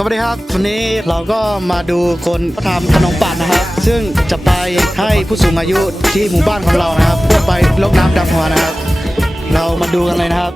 สวัสดีครับ วันนี้เราก็มาดูคนทำขนมปังนะครับ ซึ่งจะไปให้ผู้สูงอายุที่หมู่บ้านของเรานะครับเพื่อไปลดน้ำดำหัวนะครับ เรามาดูกันเลยนะครับ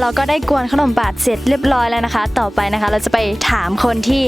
เราก็ได้กวนขนมปาดเสร็จเรียบร้อยแล้วนะคะ ต่อไปนะคะ เราจะไปถามคนที่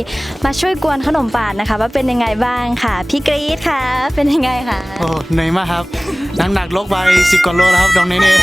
มาช่วยกวนขนมปาดนะคะ ว่าเป็นยังไงบ้างค่ะ พี่กรี๊ดค่ะ เป็นยังไงคะโอ้เหนื่อยมากครับน้ำหนักลดไปสิบกว่าโลแล้วครับตรงนี้นี่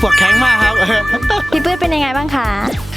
ปวดแข้งมากครับ พี่ปื้ดเป็นยังไงบ้างคะ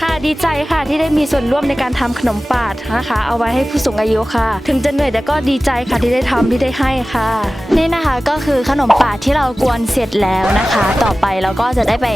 ค่ะดีใจค่ะที่ได้มีส่วนร่วมในการทำขนมปาดนะคะ เอาไว้ให้ผู้สูงอายุค่ะ ถึงจะเหนื่อยแต่ก็ดีใจค่ะที่ได้ทำที่ได้ให้ค่ะ นี่นะคะก็คือขนมปาดที่เรากวนเสร็จแล้วนะคะ ต่อไปเราก็จะได้ไป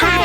ให้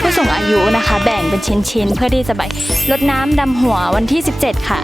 ผู้สูงอายุนะคะ แบ่งเป็นชิ้นๆ เพื่อที่จะไปลดน้ำดำหัววันที่ 17 ค่ะ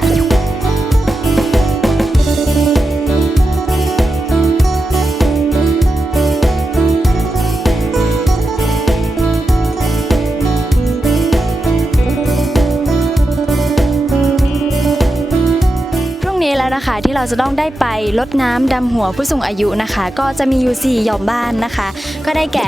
คะที่เราจะต้องได้ไปลดน้ำดำหัวผู้สูงอายุนะคะ ก็จะมีอยู่4หย่อมบ้านนะคะ ก็ได้แก่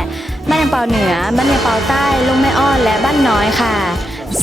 บ้านยางเปาเหนือบ้านยางเปาใต้ลุงแม่อ้อนและบ้านน้อยค่ะ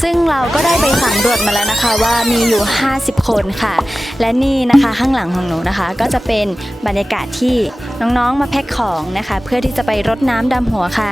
ซึ่งเราก็ได้ไปสำรวจมาแล้วนะคะว่ามีอยู่ 50 คนค่ะ และนี่นะคะข้างหลังของหนูนะคะ ก็จะเป็นบรรยากาศที่น้องๆมาแพ็คของนะคะ เพื่อที่จะไปรดน้ำดำหัวค่ะ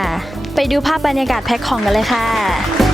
ไปดูภาพบรรยากาศแพ็คของกันเลยค่ะ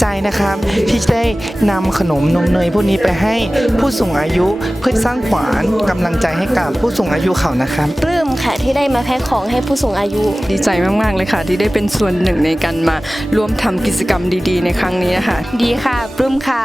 ใจนะครับ ที่จะได้นำขนมนมเนยพวกนี้ไปให้ผู้สูงอายุเพื่อสร้างขวานกำลังใจให้กับผู้สูงอายุเขานะครับปลื้มค่ะที่ได้มาแพ็คของให้ผู้สูงอายุ ดีใจมากๆเลยค่ะ ที่ได้เป็นส่วนหนึ่งในการมาร่วมทำกิจกรรมดี ๆ ในครั้งนี้นะคะดีค่ะปลื้มค่ะ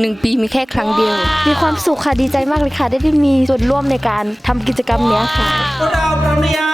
หนึ่งปีมีแค่ครั้งเดียว มีความสุขค่ะดีใจมากเลยค่ะ ได้ได้มีส่วนร่วมในการทำกิจกรรมเนี้ยค่ะเราพร้อมหรือยัง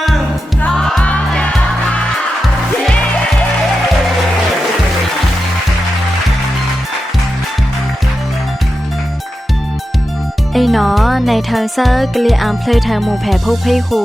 ไอ้นอในทางเซอร์กเลียอามเพลยทางหมู่แผ่พวกพี่คู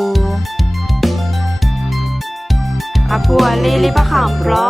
อาพัวลีลิปะขามร้อ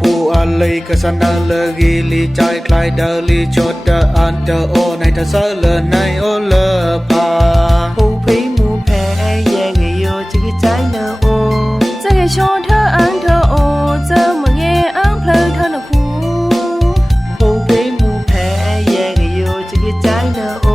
ผู้อาลีกสนาเลกีลีใจใครเดลีจดเดออันเดโอในทศเสลในโอเลพาผู้พิมูแพ้แย่งโยจิกใจเนโอจะให้โชว์เธออันเธอโอเจอเมื่อเงอังเพลิเธอหนคูผู้พิมูแพ้แย่งโยจิกใจเนโอ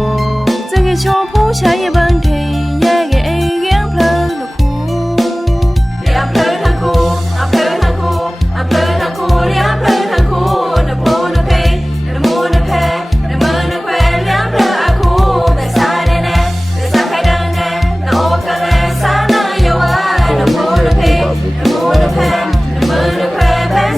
จะให้โชว์ผู้ชายบังที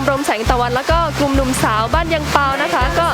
มรมแสงตะวัน แล้วก็กลุ่มหนุ่มสาวบ้านยังเปานะคะ ก็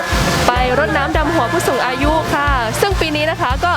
ไปรดน้ำดำหัวผู้สูงอายุค่ะ ซึ่งปีนี้นะคะก็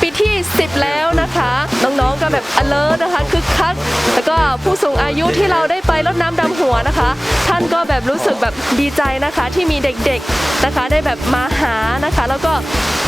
ปีที่ 10 แล้วนะคะ น้องๆก็แบบ alert นะคะคึกคักแล้วก็ผู้สูงอายุที่เราได้ไปรดน้ำดำหัวนะคะ ท่านก็แบบรู้สึกแบบดีใจนะคะที่มีเด็กๆนะคะ ได้แบบมาหานะคะ แล้วก็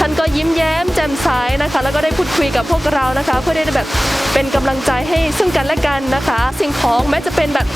ท่านก็ยิ้มแย้มแจ่มใสนะคะ แล้วก็ได้พูดคุยกับพวกเรานะคะ เพื่อได้แบบเป็นกำลังใจให้ซึ่งกันและกันนะคะ สิ่งของแม้จะเป็นแบบ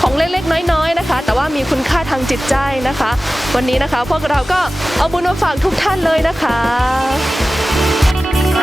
ของเล็กๆ น้อยๆนะคะ แต่ว่ามีคุณค่าทางจิตใจนะคะ วันนี้นะคะ พวกเราก็เอาบุญมาฝากทุกท่านเลยนะคะ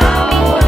now.